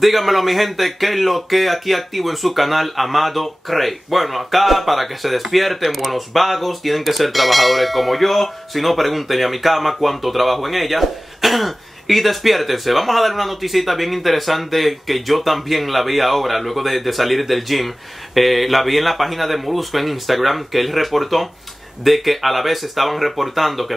Díganmelo mi gente, ¿qué es lo que aquí activo en su canal Amado Craig? Bueno, acá para que se despierten buenos vagos, tienen que ser trabajadores como yo, si no pregúntenle a mi cama cuánto trabajo en ella. y despiértense, vamos a dar una noticita bien interesante que yo también la vi ahora, luego de, salir del gym. Eh, la vi en la página de Molusco en Instagram, que él reportó de que a la vez estaban reportando que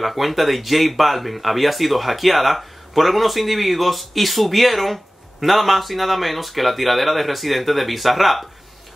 la cuenta de J Balvin había sido hackeada por algunos individuos y subieron nada más y nada menos que la tiradera de Residente de Visa Rap.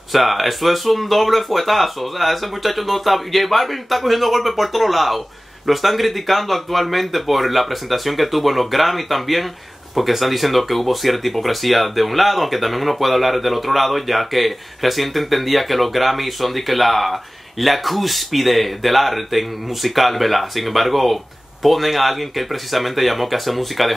O sea, eso es un doble fuetazo. O sea, ese muchacho no está. J Balvin está cogiendo golpes por todos lados. Lo están criticando actualmente por la presentación que tuvo en los Grammy también. Porque están diciendo que hubo cierta hipocresía de un lado, aunque también uno puede hablar del otro lado, ya que Residente entendía que los Grammy son de que la, la cúspide del arte musical, ¿verdad? Sin embargo, ponen a alguien que él precisamente llamó que hace música de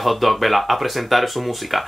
hot dog, ¿verdad? A presentar su música.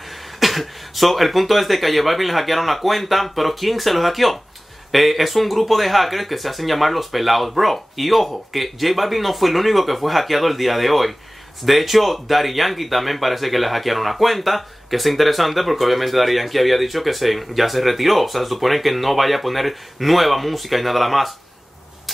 el punto es de que a J Balvin le hackearon la cuenta, pero ¿quién se lo hackeó? Eh, es un grupo de hackers que se hacen llamar los pelados bro. Y ojo, que J Balvin no fue el único que fue hackeado el día de hoy. De hecho, Daddy Yankee también parece que le hackearon la cuenta, que es interesante porque obviamente Daddy Yankee había dicho que se, ya se retiró, o sea, se supone que no vaya a poner nueva música y nada más.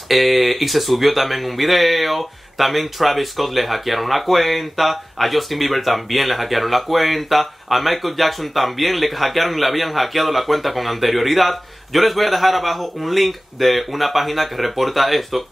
Eh, y se subió también un video, también Travis Scott le hackearon la cuenta, a Justin Bieber también le hackearon la cuenta, a Michael Jackson también le hackearon y le habían hackeado la cuenta con anterioridad. Yo les voy a dejar abajo un link de una página que reporta esto.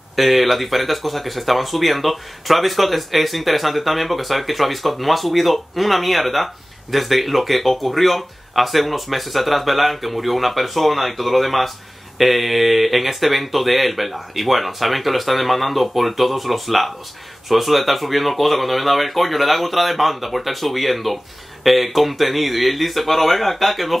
Eh, las diferentes cosas que se estaban subiendo. Travis Scott es, interesante también porque sabe que Travis Scott no ha subido una mierda desde lo que ocurrió hace unos meses atrás, ¿verdad? Que murió una persona y todo lo demás. Eh, en este evento de él, ¿verdad? Y bueno, saben que lo están demandando por todos los lados. So, eso de estar subiendo cosas cuando viene a ver, coño, le dan otra demanda por estar subiendo eh, contenido. Y él dice, pero ven acá, que no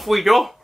fui yo.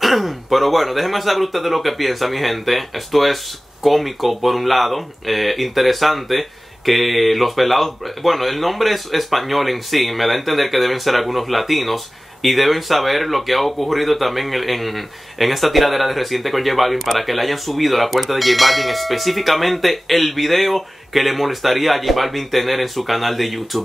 pero bueno, déjenme saber ustedes lo que piensan, mi gente. Esto es cómico por un lado, eh, interesante que los velados, bueno, el nombre es español en sí, me da a entender que deben ser algunos latinos y deben saber lo que ha ocurrido también en, esta tiradera de reciente con J Balvin para que le hayan subido la cuenta de J Balvin específicamente el video que le molestaría a J Balvin tener en su canal de YouTube,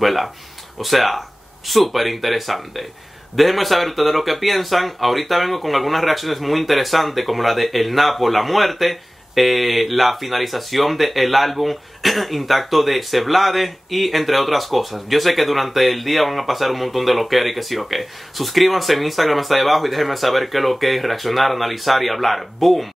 ¿verdad? O sea, súper interesante. Déjenme saber ustedes lo que piensan. Ahorita vengo con algunas reacciones muy interesantes como la de El Napo, la muerte eh, la finalización del álbum intacto de Seblade y entre otras cosas. Yo sé que durante el día van a pasar un montón de lo que y que sí o que. Suscríbanse, mi Instagram está debajo y déjenme saber qué es lo que es reaccionar, analizar y hablar. ¡Boom!